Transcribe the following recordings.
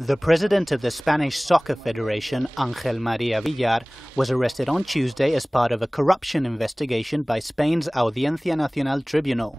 The president of the Spanish Soccer Federation, Ángel María Villar, was arrested on Tuesday as part of a corruption investigation by Spain's Audiencia Nacional Tribunal.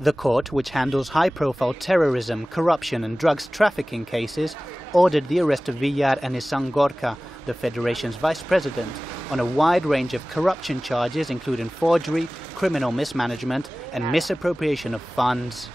The court, which handles high-profile terrorism, corruption and drugs trafficking cases, ordered the arrest of Villar and his son Gorka, the federation's vice president, on a wide range of corruption charges including forgery, criminal mismanagement and misappropriation of funds.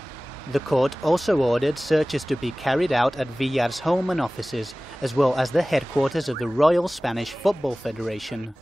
The court also ordered searches to be carried out at Villar's home and offices, as well as the headquarters of the Royal Spanish Football Federation.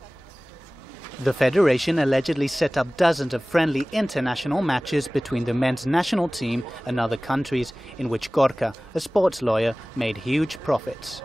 The federation allegedly set up dozens of friendly international matches between the men's national team and other countries, in which Gorka, a sports lawyer, made huge profits.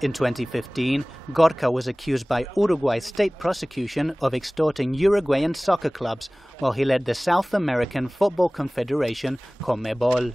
In 2015, Gorka was accused by Uruguay's state prosecution of extorting Uruguayan soccer clubs while he led the South American Football Confederation, CONMEBOL.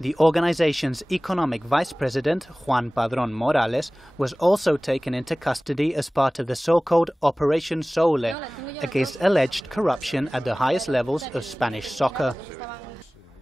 The organization's economic vice president, Juan Padrón Morales, was also taken into custody as part of the so-called Operation Soule against alleged corruption at the highest levels of Spanish soccer.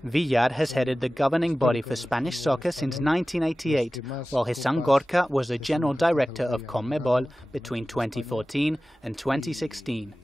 Villar has headed the governing body for Spanish soccer since 1988, while his son Gorka was the general director of CONMEBOL between 2014 and 2016.